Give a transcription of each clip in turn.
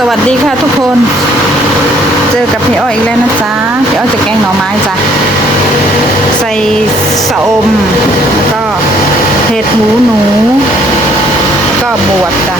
สวัสดีค่ะทุกคน เจอกับพี่อ้อยอีกแล้วนะจ๊ะพี่อ้อยจะแกงหน่อไม้จ้ะใส่สะอม แล้วก็เห็ดหูหนู ก็บวบจ้ะ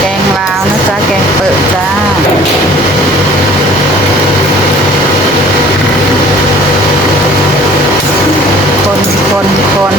แกงลาวนะจ๊ะแกงเปิดจ้า คนคนคน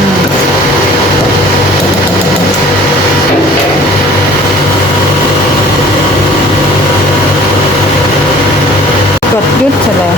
กดยุดเฉลย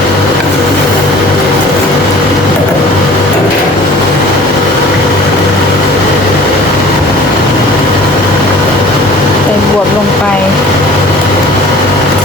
ใส่บวบลงไป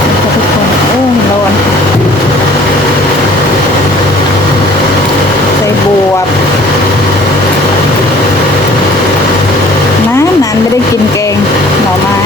นะคะทุกคนโอ้ยร้อนใส่บวบ นานนานไม่ได้กินแกงหน่อไม้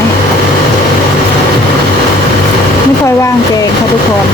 ไม่ค่อยว่างแกงค่ะทุกคน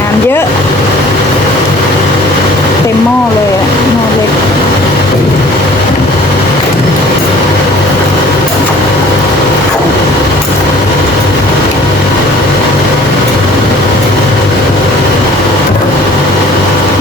งานเยอะ เต็มหม้อเลยหม้อเล็ก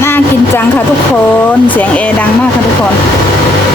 น่ากินจังค่ะทุกคน เสียงเอดังมากค่ะทุกคน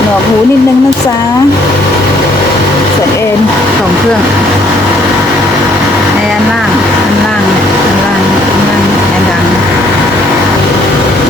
หนวกหูนิดนึงนะจ๊ะเสียงเอ็นของเครื่องในอันล่างอันล่าง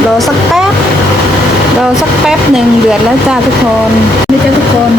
รอสักแป๊บรอสักแป๊บหนึ่งเดือดแล้วจ้าทุกคนนี่จ้าทุกคน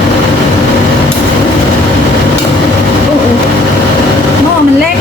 โอ้โหหม้อมันเล็ก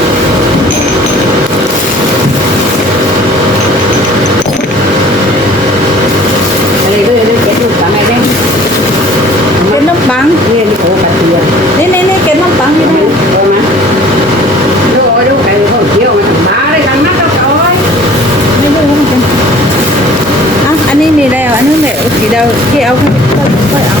mẹ chị đâu. Chị ông không thôi áo.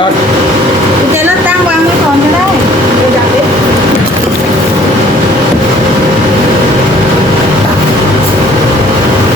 รถกุญแจรถตั้งวางไว้ก่อนก็ได้เดี๋ยวดับดิ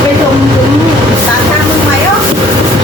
ไปส่งถึงสาขามืองใหมอะ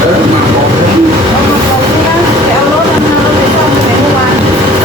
เออมาบอกผมเอามาส่งเนี่ยไปเอารถทำงานรถไปซ่อมไปเมื่อวาน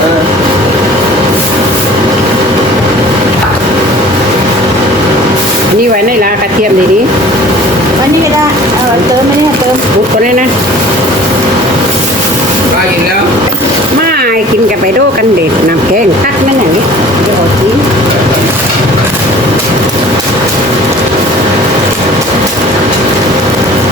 เออนี่ไว้ในลากระเทียมดีวันนี้ก็ได้ เอาเติมไม่ได้เติมๆบุกคนนี้นะ ได้ยินแล้วไม่กินกับไปดูกันเด็ดน้ำแกงตักนั่นอย่างนี้เดี๋ยวเอากิน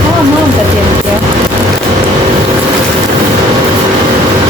เพราะว่าเมื่อมันจะเจียมเจียว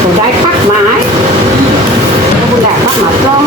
ผมได้พักไม้แล้วคุณได้พักหมาปล้อง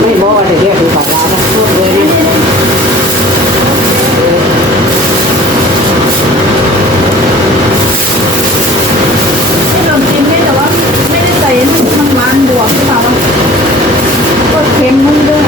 ไม่บอกว่าจะเรียกคือขอลาทั้งพูดเลยนะ ที่ลองกินไม่แต่ว่าไม่ได้ใส่น้ำมันบวกหรือเปล่าวะก็เค็มมึงด้วย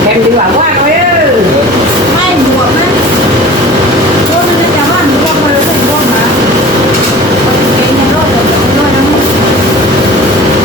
แถมดีกว่าว่าเว้ย ไม่บวกนะเพราะมันจะว่าบวกมาแล้วใส่บวกมาเค็มยังรอดเลยด้วยนะ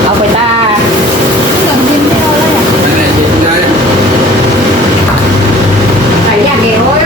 เอาไปตา ที่ลองกินไม่เอาเลยอะ นั่นแหละยินได้ ใส่ยาเดียวโอ้ย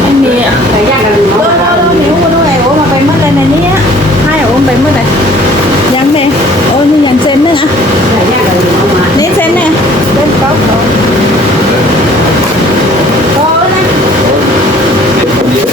ไม่มีอะ ใส่ยากันหนึ่ง เอ เอา อ ไป เออเออหมิวมาด้วยโอ้มาไปเมื่อไรในนี้ให้โอ้ไปเมื่อไรยังเมโอ้นี่ยังเซนนึงอะ ใส่ยากันหนึ่งเอามา นี่เซนเนี่ยเล่นก๊อฟโตโตนะ เก็บคนเดียว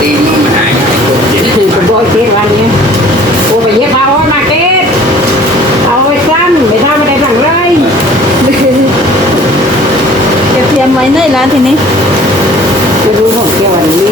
ตีนมันไม่หายไอ้ตัวเจ็บ ถึงจะบอกเกศวันนี้โอ้ไปเย็บเอามาเกศเอาไปสั้นไม่ทำอะไรสั่งไร กระเทียมไว้ในร้านทีนี้ จะรู้ของเกี่ยววันนี้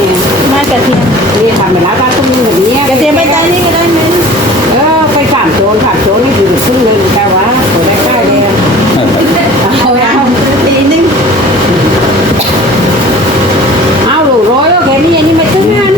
มากระเทียม นี่ทำไปแล้วตาต้องมีแบบนี้ กระเทียมไม่ใต้นี่ก็ได้ไหม เออไปสามโจ นสามโจนนี่คือขึ้นเลยแต่ว่าตัวได้ใกล้เลยเอาเอาทีนึงเอาหลูร้อยโอเคนี่อันนี้ไม่ถึงนั้น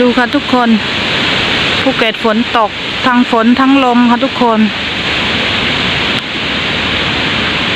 ดูค่ะทุกคนภูเก็ตฝนตกทั้งฝนทั้งลมค่ะทุกคน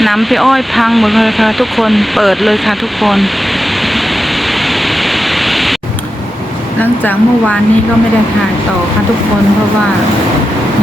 น้ำพี่อ้อยพังหมดเลยค่ะ ทุกคนเปิดเลยค่ะทุกคน หลังจากเมื่อวานนี้ก็ไม่ได้ถ่ายต่อค่ะทุกคนเพราะว่า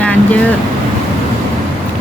งานเยอะ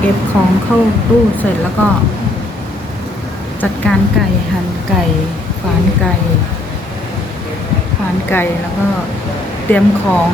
เก็บของเข้าตู้เสร็จแล้วก็ จัดการไก่หั่นไก่ฝานไก่ฝานไก่แล้วก็เตรียมของ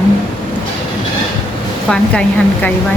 ฝานไก่หั่นไก่ไว้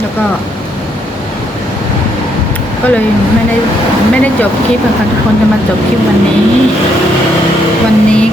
แล้วก็ ก็เลยไม่ได้ไม่ได้จบคลิปค่ะทุกคนจะมาจบคลิปวันนี้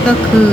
ก็คือ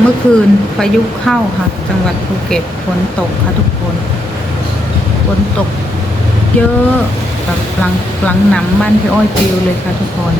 เมื่อคืนพายุเข้าค่ะ จังหวัดภูเก็ตฝนตกค่ะทุกคนฝนตกเยอะแบบหลังหลังหนำบ้านพี่อ้อยปิวเลยค่ะทุกคน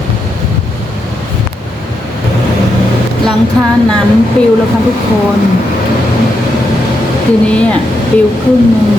หลังคาหนำปิวแล้วค่ะทุกคน ทีนี้ปลิวครึ่งหนึ่ง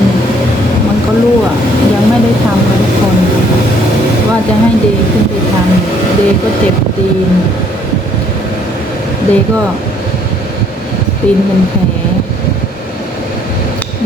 มันก็รั่วยังไม่ได้ทำค่ะทุกคน ว่าจะให้เดย์ขึ้นไปทำเดย์ก็เจ็บตีน เดก็ตีนเป็นแผล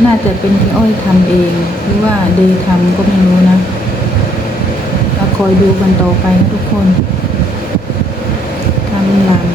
น่าจะเป็นพี่อ้อยทำเอง หรือว่าเดทำก็ไม่รู้นะเราคอยดูกันต่อไปนะทุกคนทำหลัง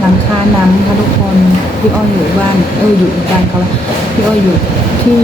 หลังคาหนังค่ะทุกคนพี่อ้อยอยู่บ้าน เอออยู่บ้านเขาละพี่อ้อยอยู่ที่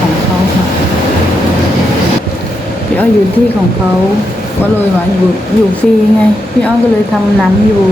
ของเขาค่ะ พี่อ้อยอยู่ที่ของเขาก็เลยว่าอยู่อยู่ฟรีไง พี่อ้อยก็เลยทำหนังอยู่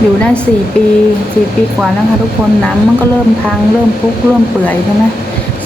อยู่ได้สี่ปีสี่ปีกว่าแล้วค่ะทุกคนนังมันก็เริ่มพังเริ่มพุกเริ่มเปื่อยใช่ไหม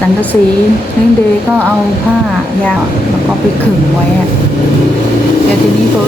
สังกะสีเล่งเดย์ก็เอาผ้ายาวแล้วก็ไปขึงไว้อะแต่ทีนี้พอ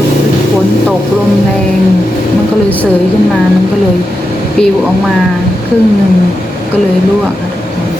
ฝนตกลมแรง มันก็เลยเสยขึ้นมา มันก็เลยปิวออกมาครึ่งหนึ่งก็เลยรั่วค่ะทุกคน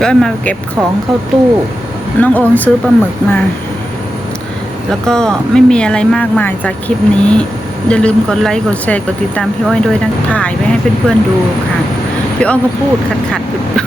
ก็มาเก็บของเข้าตู้ น้องโอมซื้อปลาหมึกมา แล้วก็ไม่มีอะไรมากมายจากคลิปนี้ อย่าลืมกดไลค์กดแชร์กดติดตามพี่อ้อยด้วยนะถ่ายไว้ให้เพื่อนๆดูค่ะ พี่อ้อยก็พูดขัดขัด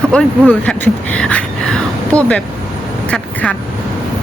โอ้ยพูดขัดพูดแบบขัดขัด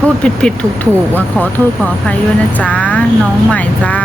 พูดผิดผิดถูกถูกอะขอโทษขออภัยด้วยนะจ๊ะน้องใหม่จ้า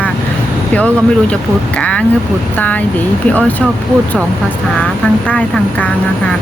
พี่อ้อยก็ไม่รู้จะพูดกลางหรือพูดใต้ดีพี่อ้อยชอบพูดสองภาษาทางใต้ทางกลางอะค่ะ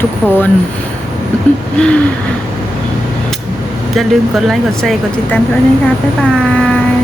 ทุกคนอย่าลืมกดไลค์กดแชร์กดติดตามด้วยนะคะบ๊ายบาย